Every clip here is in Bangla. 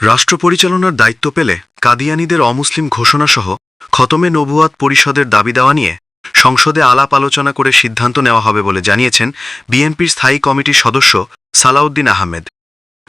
রাষ্ট্র পরিচালনার দায়িত্ব পেলে কাদিয়ানিদের অমুসলিম ঘোষণাসহ খতমে নবুয়াত পরিষদের দাবি দেওয়া নিয়ে সংসদে আলাপ আলোচনা করে সিদ্ধান্ত নেওয়া হবে বলে জানিয়েছেন বিএনপির স্থায়ী কমিটির সদস্য সালাউদ্দিন আহমেদ।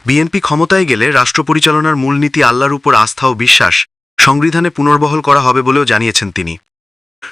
বিএনপি ক্ষমতায় গেলে রাষ্ট্র পরিচালনার মূলনীতি আল্লাহর উপর আস্থা ও বিশ্বাস সংবিধানে পুনর্বহল করা হবে বলেও জানিয়েছেন তিনি।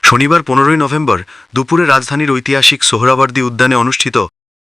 শনিবার পনেরোই নভেম্বর দুপুরে রাজধানীর ঐতিহাসিক সোহরাওয়ার্দী উদ্যানে অনুষ্ঠিত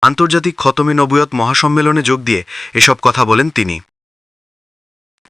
আন্তর্জাতিক খতমে নবুয়ত মহাসম্মেলনে যোগ দিয়ে এসব কথা বলেন তিনি।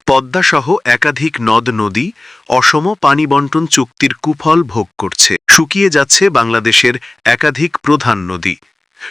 পদ্মাসহ একাধিক নদ নদী, অসম পানি বন্টন চুক্তির কুফল ভোগ করছে। শুকিয়ে যাচ্ছে বাংলাদেশের একাধিক প্রধান নদী।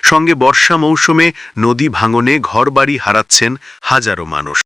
সঙ্গে বর্ষা মৌসুমে নদী ভাঙনে ঘরবাড়ি হারাচ্ছেন হাজারো মানুষ।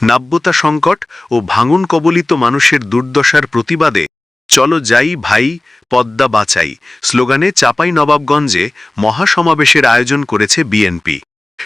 নাব্যতা সংকট ও ভাঙন কবলিত মানুষের দুর্দশার প্রতিবাদে, চলো যাই ভাই, পদ্মা বাঁচাই স্লোগানে চাপাই নবাবগঞ্জে মহাসমাবেশের আয়োজন করেছে বিএনপি।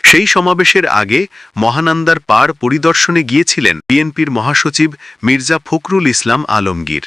সেই সমাবেশের আগে মহানন্দার পার পরিদর্শনে গিয়েছিলেন বিএনপির মহাসচিব মির্জা ফখরুল ইসলাম আলমগীর।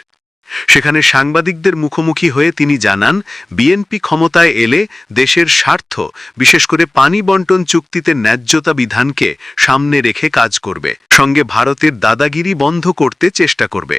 সেখানে সাংবাদিকদের মুখোমুখি হয়ে তিনি জানান, বিএনপি ক্ষমতায় এলে দেশের স্বার্থ, বিশেষ করে পানি বন্টন চুক্তিতে ন্যায্যতা বিধানকে সামনে রেখে কাজ করবে। সঙ্গে ভারতের দাদাগিরি বন্ধ করতে চেষ্টা করবে।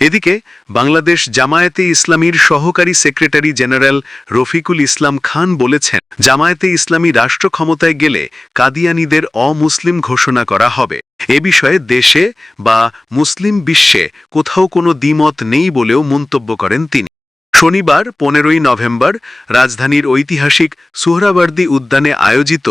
এদিকে বাংলাদেশ জামায়াতে ইসলামীর সহকারী সেক্রেটারি জেনারেল রফিকুল ইসলাম খান বলেছেন, জামায়াতে ইসলামী রাষ্ট্র ক্ষমতায় গেলে কাদিয়ানিদের অমুসলিম ঘোষণা করা হবে। এ বিষয়ে দেশে বা মুসলিম বিশ্বে কোথাও কোনো দ্বিমত নেই বলেও মন্তব্য করেন তিনি। শনিবার, পনেরোই নভেম্বর, রাজধানীর ঐতিহাসিক সুহরাবর্দী উদ্যানে আয়োজিত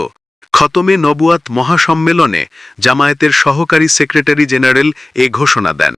খতমে নবুয়াত মহাসম্মেলনে জামায়াতের সহকারী সেক্রেটারি জেনারেল এ ঘোষণা দেন।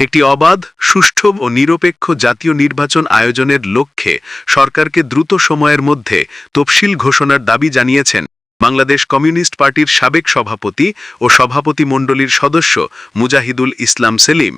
একটি অবাধ, সুষ্ঠু ও নিরপেক্ষ জাতীয় নির্বাচন আয়োজনের লক্ষ্যে সরকারকে দ্রুত সময়ের মধ্যে তফসিল ঘোষণার দাবি জানিয়েছেন বাংলাদেশ কমিউনিস্ট পার্টির সাবেক সভাপতি ও সভাপতি মণ্ডলীর সদস্য মুজাহিদুল ইসলাম সেলিম।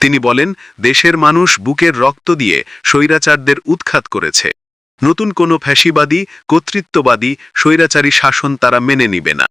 তিনি বলেন, দেশের মানুষ বুকের রক্ত দিয়ে স্বৈরাচারদের উৎখাত করেছে। নতুন কোনো ফ্যাসিবাদী, কর্তৃত্ববাদী, স্বৈরাচারী শাসন তারা মেনে নিবে না।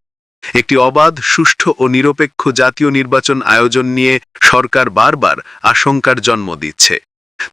একটি অবাধ, সুষ্ঠু ও নিরপেক্ষ জাতীয় নির্বাচন আয়োজন নিয়ে সরকার বারবার আশঙ্কার জন্ম দিচ্ছে।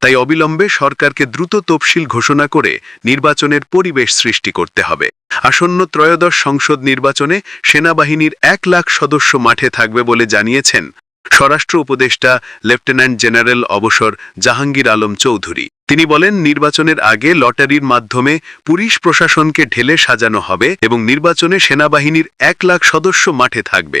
তাই অবিলম্বে সরকারকে দ্রুত তফসিল ঘোষণা করে নির্বাচনের পরিবেশ সৃষ্টি করতে হবে। আসন্ন ত্রয়োদশ সংসদ নির্বাচনে সেনাবাহিনীর এক লাখ সদস্য মাঠে থাকবে বলে জানিয়েছেন স্বরাষ্ট্র উপদেষ্টা, লেফটেন্যান্ট জেনারেল অবসর জাহাঙ্গীর আলম চৌধুরী। তিনি বলেন, নির্বাচনের আগে লটারির মাধ্যমে পুলিশ প্রশাসনকে ঢেলে সাজানো হবে এবং নির্বাচনে সেনাবাহিনীর এক লাখ সদস্য মাঠে থাকবে।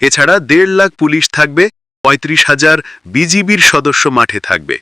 এছাড়া দেড় লাখ পুলিশ থাকবে, পঁয়ত্রিশ হাজার বিজিবির সদস্য মাঠে থাকবে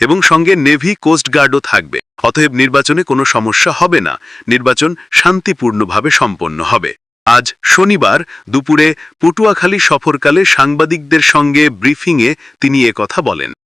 এবং সঙ্গে নেভি কোস্টগার্ডও থাকবে। অতএব নির্বাচনে কোনো সমস্যা হবে না। নির্বাচন শান্তিপূর্ণভাবে সম্পন্ন হবে। আজ শনিবার দুপুরে পটুয়াখালী সফরকালে সাংবাদিকদের সঙ্গে ব্রিফিংয়ে তিনি কথা বলেন।